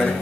Ready?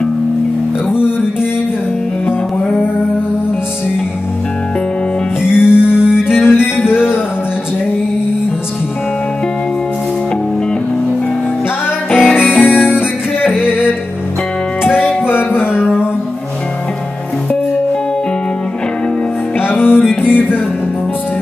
I would have given my world to see. You deliver the Janus key. I give you the credit. Take what went wrong. I would have given most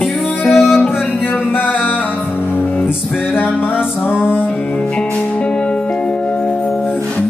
You'd your mouth and spit out my song.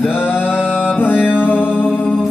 Love your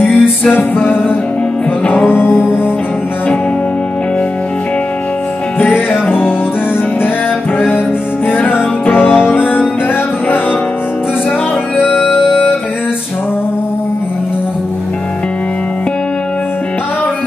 You suffered for long enough. There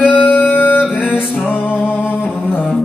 love is strong enough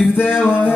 If there were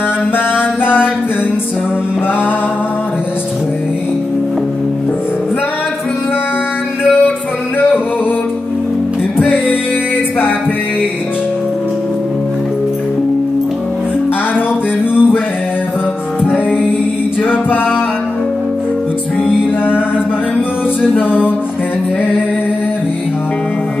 to know every heart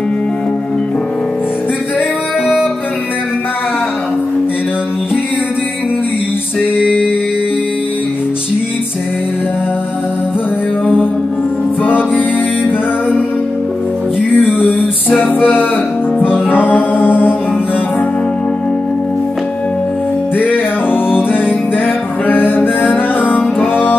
If they would open their mouth and unyieldingly say, she'd.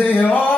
they are.